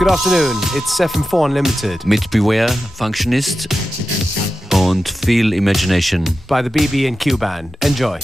Good afternoon, it's FM4 Unlimited. Mit Beware, Functionist und viel Imagination. By the BB and Q Band. Enjoy.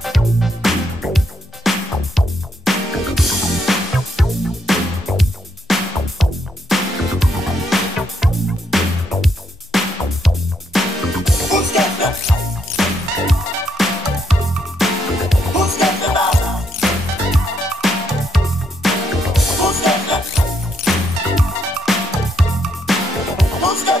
Who's that?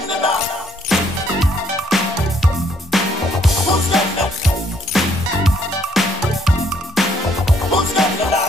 Who's that?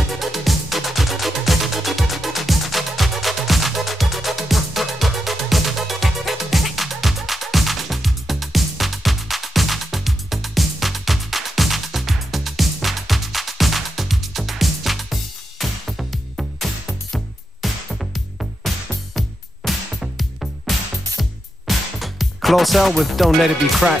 Cell with Don't Let It Be Crack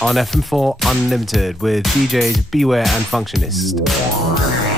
on FM4 Unlimited with DJs Beware and Functionist.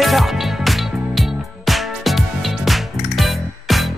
up.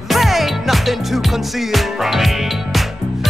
There ain't nothing to conceal from me.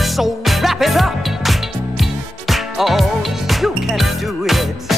So wrap it up. Oh, you can do it.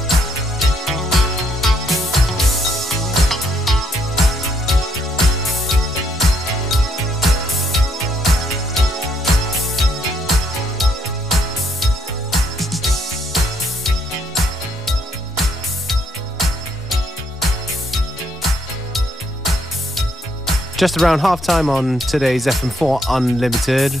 Just around half time on today's FM4 Unlimited.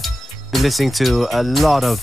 Been listening to a lot of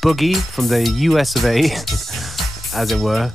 boogie from the US of A, as it were.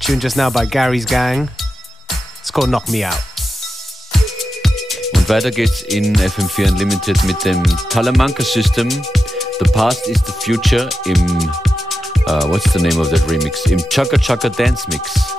Tune just now by Gary's Gang. It's called Knock Me Out. Und weiter geht's in FM4 Unlimited mit dem Talamanca System. The Past is the Future im, uh, what's the name of that remix? Im Chaka Chaka Dance Mix.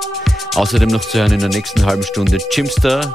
Außerdem noch zu hören in der nächsten halben Stunde Chimster,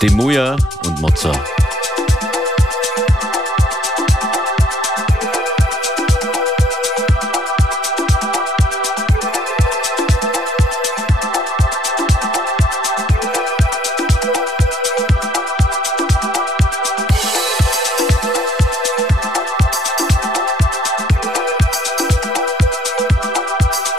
Demuya und Mozza.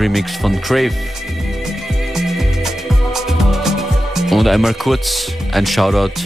Remix von Crave. Und einmal kurz ein Shoutout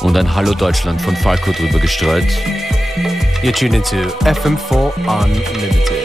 und ein Hallo Deutschland von Falco drüber gestreut. You're tuned into FM4 Unlimited.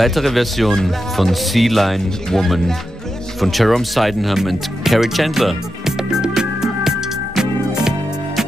Weitere Version von Sea Line Woman von Jerome Sydenham und Carrie Chandler.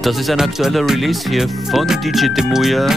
Das ist ein aktueller Release hier von DJ Demuya,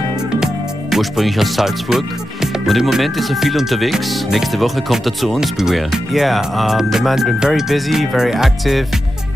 ursprünglich aus Salzburg. Und im Moment ist er viel unterwegs. Nächste Woche kommt er zu uns, Beware. Yeah, um, the man's been very busy, very active.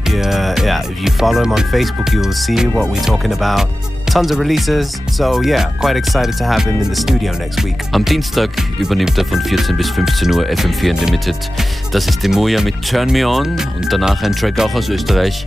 Yeah, yeah, if you follow him on Facebook, you'll see what we're talking about. Tons of releases. So, yeah, quite excited to have him in the studio next week. Am Dienstag übernimmt er von 14 bis 15 Uhr FM4 Unlimited. Das ist Demuya mit Turn Me On und danach ein Track auch aus Österreich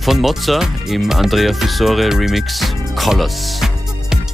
von Mozza im Andrea Fisore Remix Colors.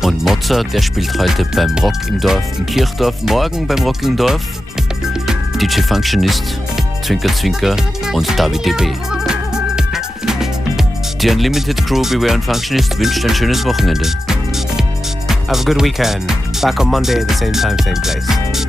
Und Mozza, der spielt heute beim Rock im Dorf in Kirchdorf, morgen beim Rock im Dorf. DJ Functionist, Zwinker Zwinker und David DB. Die Unlimited Crew Beware and Functionist wünscht ein schönes Wochenende. Have a good weekend. Back on Monday at the same time, same place.